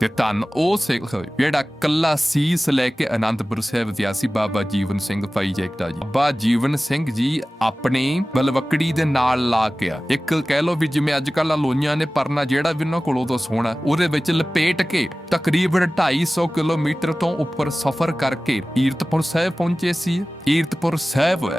ਤੇ ਧੰਨ ਉਹ ਸਿੱਖ ਜਿਹੜਾ ਕੱਲਾ ਸੀਸ ਲੈ ਕੇ ਅਨੰਦਪੁਰ ਸਾਹਿਬ ਗਿਆ ਸੀ, ਬਾਬਾ ਜੀਵਨ ਸਿੰਘ ਭਾਈ ਜੈਕਟਾ ਜੀ। ਬਾਬਾ ਜੀਵਨ ਸਿੰਘ ਜੀ ਆਪਣੀ ਬਲਵਕੜੀ ਦੇ ਨਾਲ ਲਾ ਕੇ ਆ। ਇੱਕ ਕਹਿ ਲੋ ਵੀ ਜਿਵੇਂ ਅੱਜ ਕੱਲ ਲੋਈਆਂ ਨੇ ਪਰਨਾ ਜਿਹੜਾ ਵੀ ਉਹਨਾਂ ਕੋਲੋਂ ਤੋਂ ਸੋਹਣਾ, ਉਹਦੇ ਵਿੱਚ ਲਪੇਟ ਕੇ ਤਕਰੀਬਨ 250 ਕਿਲੋਮੀਟਰ ਤੋਂ ਉੱਪਰ ਸਫ਼ਰ ਕਰਕੇ ਈਰਤਪੁਰ ਸਾਹਿਬ ਪਹੁੰਚੇ ਸੀ। ਈਰਤਪੁਰ ਸਾਹਿਬ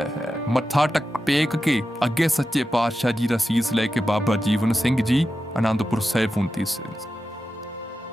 ਮੱਥਾ ਟਕ ਟੇਕ ਕੇ ਅੱਗੇ ਸੱਚੇ ਪਾਤਸ਼ਾਹ ਜੀ ਦਾ ਸੀਸ ਲੈ ਕੇ ਬਾਬਾ ਜੀਵਨ ਸਿੰਘ ਜੀ ਅਨੰਦਪੁਰ ਸਾਹਿਬ ਹੁੰਦੀ ਸੀ।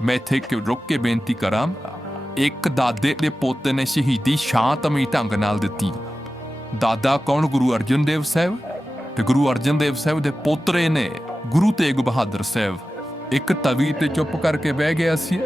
ਮੈਂ ਇੱਥੇ ਕਿ ਰੁਕ ਕੇ ਬੇਨਤੀ ਕਰਾਂ, ਇੱਕ ਦਾਦੇ ਦੇ ਪੋਤੇ ਨੇ ਸ਼ਹੀਦੀ ਸ਼ਾਂਤਮਈ ਢੰਗ ਨਾਲ ਦਿੱਤੀ। ਦਾਦਾ ਕੌਣ? ਗੁਰੂ ਅਰਜਨ ਦੇਵ ਸਾਹਿਬ। ਤੇ ਗੁਰੂ ਅਰਜਨ ਦੇਵ ਸਾਹਿਬ ਦੇ ਪੋਤਰੇ ਨੇ ਗੁਰੂ ਤੇਗ ਬਹਾਦਰ ਸਾਹਿਬ। ਇੱਕ ਤਵੀ ਤੇ ਚੁੱਪ ਕਰਕੇ ਬਹਿ ਗਿਆ ਸੀ।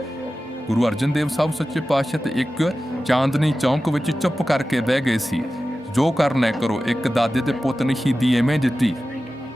ਗੁਰੂ ਅਰਜਨ ਦੇਵ ਸਾਹਿਬ ਸੱਚੇ ਪਾਤਸ਼ਾਹ ਤੇ ਇੱਕ ਚਾਂਦਨੀ ਚੌਂਕ ਵਿੱਚ ਚੁੱਪ ਕਰਕੇ ਬਹਿ ਗਏ ਸੀ। ਜੋ ਕਰਨਾ ਕਰੋ। ਇੱਕ ਦਾਦੇ ਤੇ ਪੁੱਤ ਨੇ ਸ਼ਹੀਦੀ ਐਵੇਂ ਦਿੱਤੀ।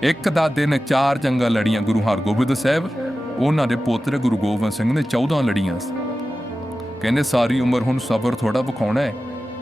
ਇੱਕ ਦਾਦੇ ਨੇ ਚਾਰ ਜੰਗਾਂ ਲੜੀਆਂ ਗੁਰੂ ਹਰਗੋਬਿੰਦ ਸਾਹਿਬ। ਉਹਨਾਂ ਦੇ ਪੋਤਰੇ ਗੁਰੂ ਗੋਬਿੰਦ ਸਿੰਘ ਨੇ 14 ਲੜੀਆਂ ਕਹਿੰਦੇ ਸਾਰੀ ਉਮਰ ਹੁਣ ਸਬਰ ਥੋੜਾ ਵਿਖਾਉਣਾ ਹੈ,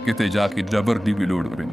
ਕਿਤੇ ਜਾ ਕੇ ਜ਼ਬਰ ਦੀ ਵੀ ਲੋੜ ਪਵੇ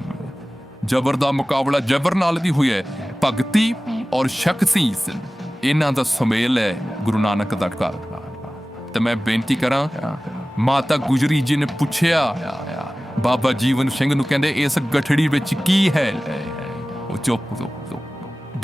ਜ਼ਬਰ ਦਾ ਮੁਕਾਬਲਾ ਜ਼ਬਰ ਨਾਲ ਵੀ ਹੋਇਆ ਭਗਤੀ ਔਰ ਸ਼ਕਤੀ ਇਹਨਾਂ ਦਾ ਸੁਮੇਲ ਹੈ ਗੁਰੂ ਨਾਨਕ ਦਾ ਘਰ। ਤੇ ਮੈਂ ਬੇਨਤੀ ਕਰਾਂ, ਮਾਤਾ ਗੁਜਰੀ ਜੀ ਨੇ ਪੁੱਛਿਆ, ਬਾਬਾ ਜੀਵਨ ਸਿੰਘ ਨੂੰ ਕਹਿੰਦੇ, ਇਸ ਗਠੜੀ ਵਿੱਚ ਕੀ ਹੈ? ਉਹ ਚੁੱਪ ਚੁੱਪ ਚੁੱਪ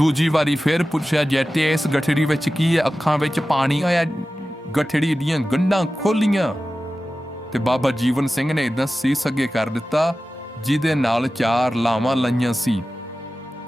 ਦੂਜੀ ਵਾਰੀ ਫੇਰ ਪੁੱਛਿਆ, ਜੈਟੇ, ਇਸ ਗਠੜੀ ਵਿੱਚ ਕੀ ਹੈ? ਅੱਖਾਂ ਵਿੱਚ ਪਾਣੀ ਆਇਆ, ਗਠੜੀ ਦੀਆਂ ਗੰਢਾਂ ਖੋਲੀਆਂ। ਤੇ ਬਾਬਾ ਜੀਵਨ ਸਿੰਘ ਨੇ ਇਦਾਂ ਸੀਸ ਅੱਗੇ ਕਰ ਦਿੱਤਾ, ਜਿਹਦੇ ਨਾਲ ਚਾਰ ਲਾਵਾਂ ਲਈਆਂ ਸੀ।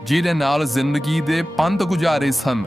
ਜਿਹਦੇ ਨਾਲ ਜ਼ਿੰਦਗੀ ਦੇ ਪੰਧ ਗੁਜ਼ਾਰੇ ਸਨ।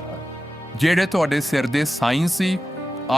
ਜਿਹੜੇ ਤੁਹਾਡੇ ਸਿਰ ਦੇ ਸਾਈਂ ਸੀ,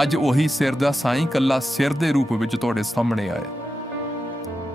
ਅੱਜ ਉਹੀ ਸਿਰ ਦਾ ਸਾਈਂ ਕੱਲਾ ਸਿਰ ਦੇ ਰੂਪ ਵਿੱਚ ਤੁਹਾਡੇ ਸਾਹਮਣੇ ਆਇਆ।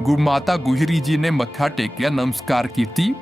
ਗੁਰੂ ਮਾਤਾ ਗੁਜਰੀ ਜੀ ਨੇ ਮੱਥਾ ਟੇਕਿਆ, ਨਮਸਕਾਰ ਕੀਤੀ।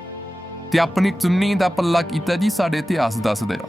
ਤੇ ਆਪਣੀ ਚੁੰਨੀ ਦਾ ਪੱਲਾ ਕੀਤਾ ਜੀ ਸਾਡੇ ਇਤਿਹਾਸ ਦੱਸਦੇ ਆ।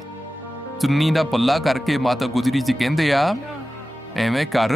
ਚੁੰਨੀ ਦਾ ਪੱਲਾ ਕਰਕੇ ਮਾਤਾ ਗੁਜਰੀ ਜੀ ਕਹਿੰਦੇ ਆ ਐਵੇਂ ਕਰ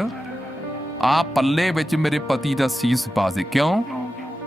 ਆ ਪੱਲੇ ਵਿੱਚ ਮੇਰੇ ਪਤੀ ਦਾ ਸੀਸ ਪਾ ਦੇ। ਕਿਉਂ?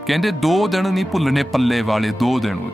ਕਹਿੰਦੇ ਦੋ ਦਿਨ ਨਹੀਂ ਭੁੱਲਣੇ ਪੱਲੇ ਵਾਲੇ ਦੋ ਦਿਨ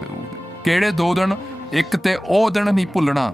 ਕਿਹੜੇ ਦੋ ਦਿਨ? ਇੱਕ ਤੇ ਉਹ ਦਿਨ ਨਹੀਂ ਭੁੱਲਣਾ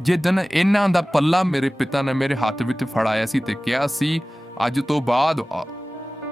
ਜੇ ਦਿਨ ਇਹਨਾਂ ਦਾ ਪੱਲਾ ਮੇਰੇ ਪਿਤਾ ਨੇ ਮੇਰੇ ਹੱਥ ਵਿੱਚ ਫੜਾਇਆ ਸੀ ਤੇ ਕਿਹਾ ਸੀ ਅੱਜ ਤੋਂ ਬਾਅਦ ਆ,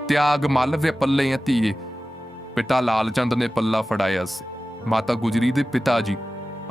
ਤਿਆਗ ਮੱਲ ਦੇ ਪੱਲੇ ਧੀਏ ਪਿਤਾ ਲਾਲ ਚੰਦ ਨੇ ਪੱਲਾ ਫੜਾਇਆ ਸੀ। ਮਾਤਾ ਗੁਜਰੀ ਦੇ ਪਿਤਾ ਜੀ,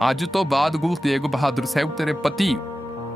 ਅੱਜ ਤੋਂ ਬਾਅਦ ਗੁਰੂ ਤੇਗ ਬਹਾਦਰ ਸਾਹਿਬ ਤੇਰੇ ਪਤੀ।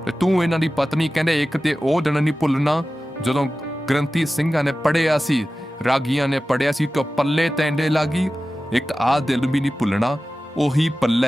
ਤੇ ਤੂੰ ਇਹਨਾਂ ਦੀ ਪਤਨੀ ਕਹਿੰਦੇ, ਇੱਕ ਤੇ ਉਹ ਦਿਨ ਨਹੀਂ ਭੁੱਲਣਾ, ਜਦੋਂ ਗ੍ਰੰਥੀ ਸਿੰਘਾਂ ਨੇ ਪੜਿਆ ਸੀ, ਰਾਗੀਆਂ ਨੇ ਪੜਿਆ ਸੀ, ਤਾਂ ਪੱਲੇ ਤੈਂਡੇ ਲਾਗੀ, ਇੱਕ ਆ ਦਿਲ ਵੀ ਨਹੀਂ ਭੁੱਲਣਾ, ਉਹੀ ਪੱਲਾ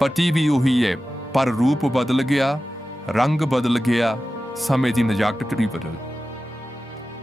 ਪਤੀ ਵੀ ਉਹੀ ਹੈ, ਪਰ ਰੂਪ ਬਦਲ ਗਿਆ, ਰੰਗ ਬਦਲ ਗਿਆ, ਸਮੇਂ ਦੀ ਨਜਾਕਤ ਵੀ ਬਦਲ।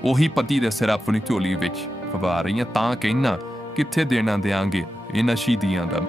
ਉਹੀ ਪਤੀ ਦੇ ਸਿਰ ਆਪਣੀ ਝੋਲੀ ਵਿੱਚ ਫਵਾ ਰਹੀਆਂ, ਤਾਂ ਕਹਿਣਾ, ਕਿੱਥੇ ਦੇਣਾ ਦੇਾਂਗੇ? ਇਹਨਾਂ ਸ਼ਹੀਦੀਆਂ ਦਾ